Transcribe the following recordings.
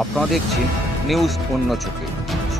আপনারা দেখছেন নিউজ অন্য চোখে।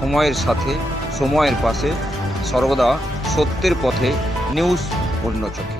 সময়ের সাথে, সময়ের পাশে, সর্বদা সত্যের পথে নিউজ অন্য চোখে।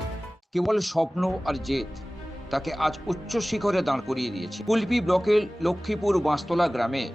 কেবল স্বপ্ন আর জেদ, তাকে আজ উচ্চ শিখরে দাঁড় করিয়ে দিয়েছে। কুলপি ব্লকের লক্ষ্মীপুর বাঁশতলা গ্রামে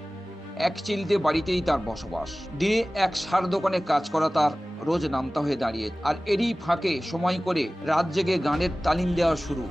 এক চিলতে বাড়িতেই তার বসবাস। দিনে এক সার দোকানে কাজ করা তার রোজ নামতা হয়ে দাঁড়িয়ে। আর এরই ফাঁকে সময় করে রাত জেগে গানের তালিম দেওয়া শুরু।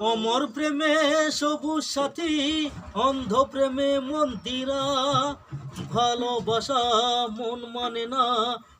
অমর প্রেমে সবুজ সাথী অন্ধ প্রেমে মন্দিরা ভালোবাসা মন মানে না,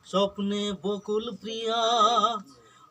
স্বপ্নে বকুল প্রিয়া।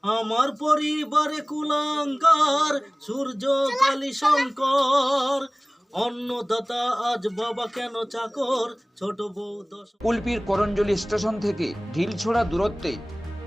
আমার পরিবারে কুলাঙ্গার, সূর্য, কালী, শঙ্কর। অন্নদাতা, আজ বাবা কেন চাকর? ছোট বউ দশ কুলপির করঞ্জলি স্টেশন থেকে ঢিলছোড়া দূরত্বে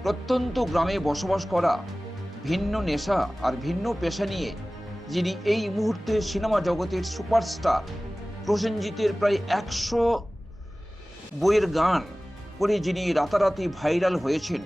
প্রত্যন্ত গ্রামে বসবাস করা ভিন্ন নেশা আর ভিন্ন পেশা নিয়ে যিনি এই মুহূর্তে সিনেমা জগতের সুপারস্টার। প্রসেনজিতের প্রায় একশো বইয়ের গান করে যিনি রাতারাতি ভাইরাল হয়েছেন,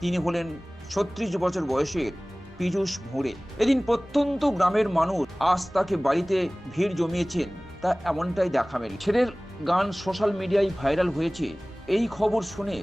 তিনি হলেন ছত্রিশ বছর বয়সের পীযূষ ভোঁড়ে এদিন প্রত্যন্ত গ্রামের মানুষ আজ তাকে বাড়িতে ভিড় জমিয়েছেন, তা এমনটাই দেখা মেলে ছেলের গান সোশ্যাল মিডিয়ায় ভাইরাল হয়েছে, এই খবর শুনে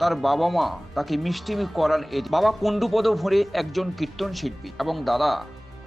তার বাবা মা তাকে মিষ্টিমি করান বাবা কুণ্ডুপদ ভরে একজন কীর্তন শিল্পী এবং দাদা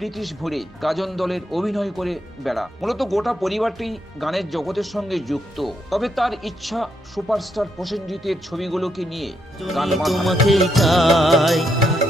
প্রীতিশ ভরে গাজন দলের অভিনয় করে বেড়া। মূলত গোটা পরিবারটি গানের জগতের সঙ্গে যুক্ত। তবে তার ইচ্ছা সুপারস্টার প্রসেনজিতের ছবিগুলোকে নিয়ে গান। তোমাকেই চাই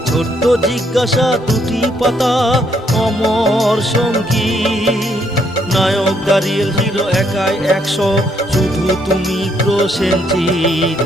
ছোট্ট জিজ্ঞাসা দুটি পাতা অমর সঙ্গী নায়ক দাঁড়িয়ে হিরো একাই একশো শুধু তুমি প্রসেনজিৎ।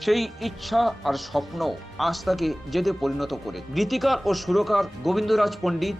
সেই ইচ্ছা আর স্বপ্ন আজ তাকে যেতে পরিণত করে। গীতিকার ও সুরকার গোবিন্দরাজ পণ্ডিত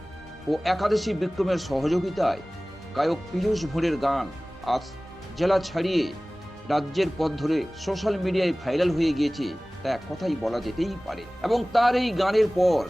ও একাদশী বিক্রমের সহযোগিতায় গায়ক পীযূষ ভোরের গান আজ জেলা ছাড়িয়ে রাজ্যের পথ ধরে সোশ্যাল মিডিয়ায় ভাইরাল হয়ে গিয়েছে তা এক কথাই বলা যেতেই পারে। এবং তার এই গানের পর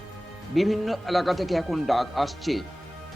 বিভিন্ন এলাকা থেকে এখন ডাক আসছে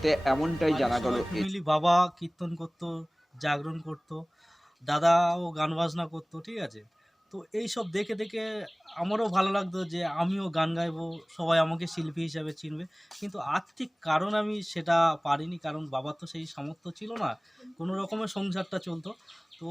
তে এমনটাই জানা গেল বাবা কীর্তন করতো জাগরণ করতো দাদাও গান বাজনা করতো ঠিক আছে? তো এই সব দেখে দেখে আমারও ভালো লাগতো যে আমিও গান গাইবো, সবাই আমাকে শিল্পী হিসাবে চিনবে। কিন্তু আর্থিক কারণ আমি সেটা পারিনি, কারণ বাবার তো সেই সামর্থ্য ছিল না। কোনো রকমের সংসারটা চলতো। তো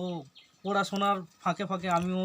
পড়াশোনার ফাঁকে ফাঁকে আমিও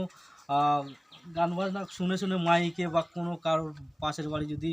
গান বাজনা শুনে শুনে মাইকে বা কোনো কারোর পাশের বাড়ি যদি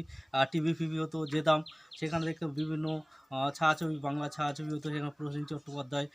টিভি ফিভি হতো যেতাম, সেখানে দেখতাম বিভিন্ন ছায়াছবি, বাংলা ছায়াছবি হতো, সেখানে প্রসেন চট্টোপাধ্যায়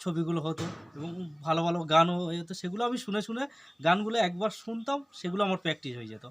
ছবিগুলো হতো এবং ভালো ভালো গানও হতো সেগুলো আমি শুনে শুনে গানগুলো একবার শুনতাম সেগুলো আমার প্র্যাকটিস হয়ে যেত।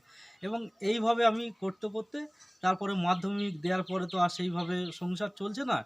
এবং এইভাবে আমি করতে করতে তারপরে মাধ্যমিক দেওয়ার পরে তো আর সেইভাবে সংসার চলছে না।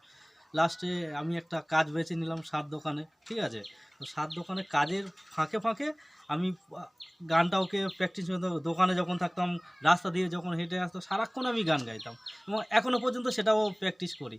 লাস্টে আমি একটা কাজ বেছে নিলাম সার দোকানে ঠিক আছে? তো সার দোকানে কাজের ফাঁকে ফাঁকে আমি আহ, গানটা ওকে প্র্যাকটিস দোকানে যখন থাকতাম রাস্তা দিয়ে যখন হেঁটে আসতো সারাক্ষণ আমি গান গাইতাম এবং এখনও পর্যন্ত সেটাও প্র্যাকটিস করি।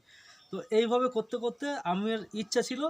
তো এইভাবে করতে করতে আমার ইচ্ছা ছিল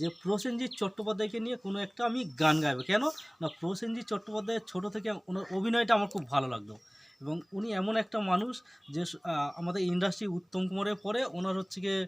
যে প্রসেনজিৎ চট্টোপাধ্যায়কে নিয়ে কোনো একটা আমি গান গাইবো। কেন? না, প্রসেনজিৎ চট্টোপাধ্যায়ের ছোটো থেকে ওনার অভিনয়টা আমার খুব ভালো লাগতো। এবং উনি এমন একটা মানুষ যে আমাদের ইন্ডাস্ট্রি উত্তম কুমারের পরে ওনার হচ্ছে গিয়ে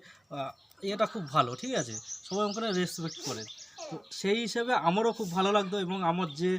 এটা খুব ভালো, ঠিক আছে? সবাই ওখানে রেসপেক্ট করে। সেই হিসেবে আমারও খুব ভালো লাগতো এবং আমার যে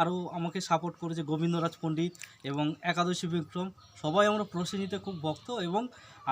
আরও আমাকে সাপোর্ট করেছে গোবিন্দরাজ পণ্ডিত এবং একাদশী বিক্রম, সবাই আমরা প্রসেনজিতে খুব ভক্ত এবং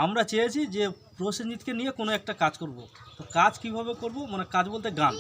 আমরা চেয়েছি যে প্রসেনজিৎকে নিয়ে কোনো একটা কাজ করব। তো কাজ কীভাবে করব? মানে কাজ বলতে গান।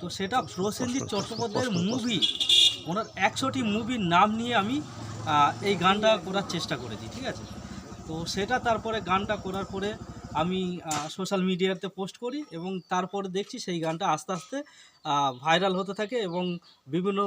তো সেটা প্রসেনজিৎ চট্টোপাধ্যায়ের মুভি ওনার একশোটি মুভির নাম নিয়ে আমি এই গানটা করার চেষ্টা করেছি, ঠিক আছে? তো সেটা তারপরে গানটা করার পরে আমি সোশ্যাল মিডিয়াতে পোস্ট করি এবং তারপর দেখছি সেই গানটা আস্তে আস্তে ভাইরাল হতে থাকে এবং বিভিন্ন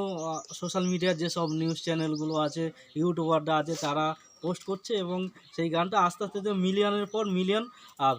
সোশ্যাল মিডিয়ার যেসব নিউজ চ্যানেলগুলো আছে ইউটিউবাররা আছে তারা পোস্ট করছে এবং সেই গানটা আস্তে আস্তে যে মিলিয়নের পর মিলিয়ন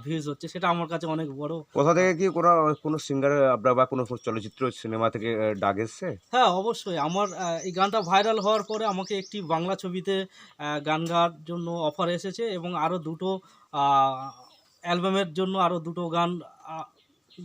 ভিউজ হচ্ছে সেটা আমার কাছে অনেক বড়। কোথা থেকে কি কোনো কোনো সিঙ্গার আপনার বা কোনো চলচ্চিত্র সিনেমা থেকে ডাক এসছে? হ্যাঁ অবশ্যই। আমার এই গানটা ভাইরাল হওয়ার পরে আমাকে একটি বাংলা ছবিতে গান গাওয়ার জন্য অফার এসেছে এবং আরও দুটো অ্যালবামের জন্য আরও দুটো গান গার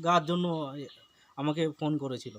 গাওয়ার জন্য আমাকে ফোন করেছিল।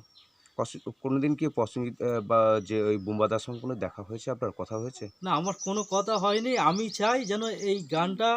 কোনো কোনোদিন কি প্রসঙ্গিত বা যে ওই বুম্বাদার সঙ্গে কোনো দেখা হয়েছে আপনার? কথা হয়েছে? না আমার কোনো কথা হয়নি। আমি চাই যেন এই গানটা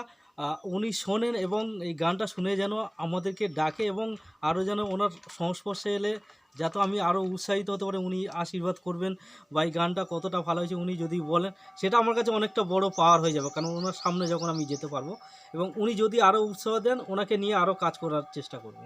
উনি শোনেন এবং এই গানটা শুনে যেন আমাদেরকে ডাকে এবং আরও যেন ওনার সংস্পর্শে এলে যাতে আমি আরও উৎসাহিত হতে পারে উনি আশীর্বাদ করবেন। বা এই গানটা কতটা ভালো হয়েছে উনি যদি বলেন সেটা আমার কাছে অনেকটা বড় পাওয়ার হয়ে যাবে কারণ ওনার সামনে যখন আমি যেতে পারব এবং উনি যদি আরও উৎসাহ দেন ওনাকে নিয়ে আরও কাজ করার চেষ্টা করব।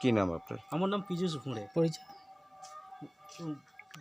কি নাম আপনার? আমার নাম পীযুষ ভুঁড়ে। পরিচয়?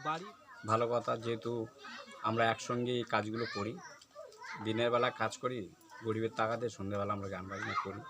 বাড়ি? ভালো কথা যেহেতু আমরা একসঙ্গে এই কাজগুলো করি দিনের বেলা কাজ করি গরিবের তাগাতে সন্ধ্যেবেলা আমরা গান বাজনা করি।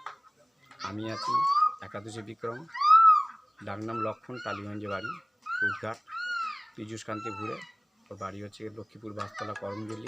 আমি আছি একাদশী বিক্রম ডাকনাম লক্ষণ টালিগঞ্জে বাড়ি কুটঘাট পীযুষ কান্তি ঘুরে ওর বাড়ি হচ্ছে লক্ষ্মীপুর বাসতলা করমজলি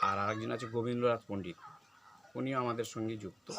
আর আরেকজন আছে গোবিন্দনাথ পণ্ডিত। উনিও আমাদের সঙ্গে যুক্ত।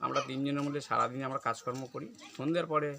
আমরা তিনজনের মধ্যে সারাদিন আমরা কাজকর্ম করি। সন্ধ্যের পরে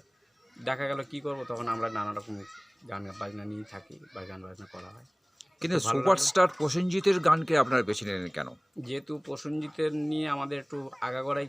দেখা গেল কি করব তখন আমরা নানা রকম গান বাজনা নিয়ে থাকি বা গান বাজনা করা হয়। কিন্তু। সুপারস্টার প্রসেনজিতের গানকে আপনারা বেছে নিলেন কেন? যেহেতু প্রসেনজিতের নিয়ে আমাদের একটু আগাগোড়াই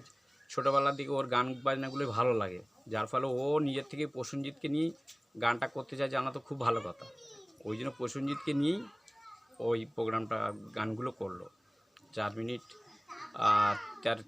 ছোটোবেলার দিকে ওর গান বাজনাগুলো ভালো লাগে। যার ফলে ও নিজের থেকে প্রসেনজিৎকে নিয়ে গানটা করতে চায় জানা তো খুব ভালো কথা। ওই জন্য প্রসেনজিৎকে নিয়েই ওই প্রোগ্রামটা গানগুলো করল। চার মিনিট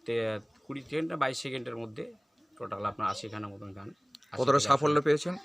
তে- কুড়ি সেকেন্ড না বাইশ সেকেন্ডের মধ্যে টোটাল আপনার আশিখানা মতন গান। কতটা সাফল্য পেয়েছেন?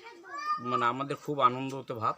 মানে আমাদের খুব আনন্দ হতে ভাব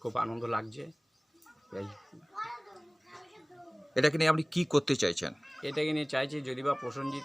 খুব আনন্দ লাগছে। এটাকে নিয়ে আপনি কি করতে চাইছেন? এটাকে নিয়ে চাইছি যদি বা প্রসেনজিৎ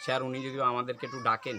স্যার উনি যদি আমাদেরকে একটু ডাকেন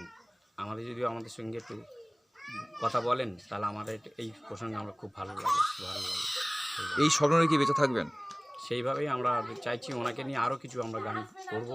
আমাদের যদি আমাদের সঙ্গে একটু কথা বলেন তাহলে আমাদের এই প্রসঙ্গে আমরা খুব ভালো লাগে ভালো লাগে। এই স্বপ্ন কি বেঁচে থাকবেন? সেইভাবেই আমরা চাইছি ওনাকে নিয়ে আরও কিছু আমরা গান করব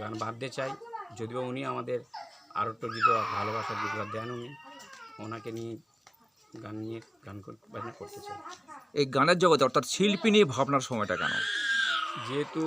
গান বাঁধতে চাই। যদিও উনি আমাদের আরও একটু যদি ভালোবাসার দিতে দেন উনি। ওনাকে নিয়ে গান নিয়ে গান বাজনা করতে চাই। এই গানের জগতে অর্থাৎ শিল্পী নিয়ে ভাবনার সময়টা কেন? যেহেতু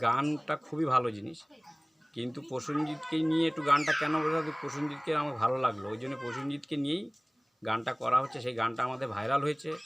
গানটা খুবই ভালো জিনিস কিন্তু প্রসেনজিৎকে নিয়ে একটু গানটা কেন বোঝাতে প্রসেনজিৎকে আমার ভালো লাগল। ওই জন্য প্রসেনজিৎকে নিয়েই গানটা করা হচ্ছে। সেই গানটা আমাদের ভাইরাল হয়েছে।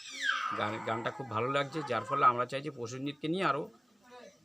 গান গানটা খুব ভালো লাগছে। যার ফলে আমরা চাইছি প্রসেনজিৎকে নিয়ে আরও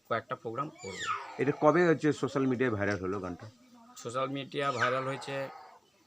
কয়েকটা প্রোগ্রাম করব। এটা কবে হচ্ছে সোশ্যাল মিডিয়ায় ভাইরাল হলো গানটা? সোশ্যাল মিডিয়া ভাইরাল হয়েছে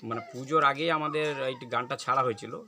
মানে পুজোর আগেই আমাদের এই গানটা ছাড়া হয়েছিল।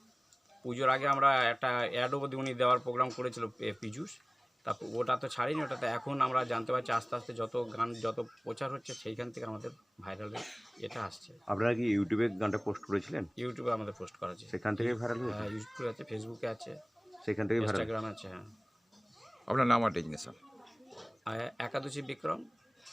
পুজোর আগে আমরা একটা অ্যাড অবধি উনি দেওয়ার প্রোগ্রাম করেছিল পে- তারপর ওটা তো ছাড়িনি ওটাতে এখন আমরা জানতে পারছি আস্তে আস্তে যত গান যত প্রচার হচ্ছে সেইখান থেকে আমাদের ভাইরাল এটা আসছে। আপনারা কি ইউটিউবে গানটা পোস্ট করেছিলেন? ইউটিউবে আমাদের পোস্ট করা আছে সেখান থেকে ভাইরাল হয়েছে হ্যাঁ, ইউটিউবে আছে ফেসবুকে আছে সেখান থেকে ভাইরাল ইনস্টাগ্রামে আছে হ্যাঁ। আপনার নাম আর ডেজিনেশন একাদশী বিক্রম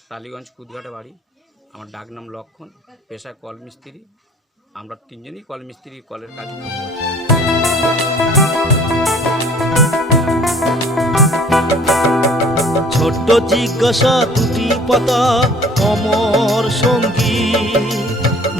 টালিগঞ্জ কুদঘাটে বাড়ি আমার ডাক নাম লক্ষণ পেশায় কল মিস্ত্রি আমরা তিনজনই কল মিস্ত্রি কলের কাজগুলো করি ছোট্ট জিজ্ঞাসা দুটি পাতা অমর সঙ্গী।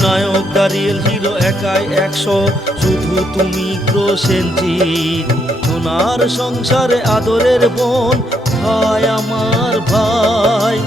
নায়ক দাঁড়িয়ে হিরো একাই একশো, শুধু তুমি প্রসেনজিৎ সোনার সংসারে আদরের বোন, ভাই আমার ভাই।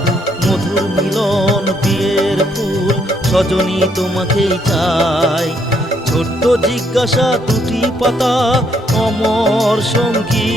মধুর মিলন, বিয়ের ফুল, সজনী তোমাকেই চাই। ছোট্ট জিজ্ঞাসা দুটি পাতা, অমর সঙ্গী।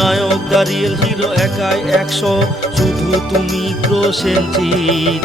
নায়ক দাঁড়িয়ে হিরো একাই একশো শুধু তুমি প্রসেনজিৎ।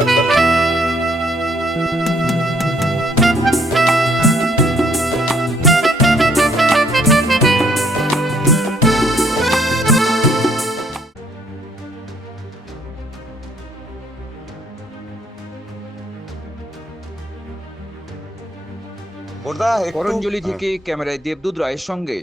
করঞ্জলি থেকে ক্যামেরায় দেবদূত রায়ের সঙ্গে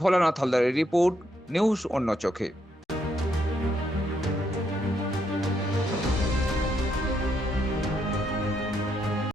ভোলানাথ হালদারের রিপোর্ট। নিউজ অন্য চোখে।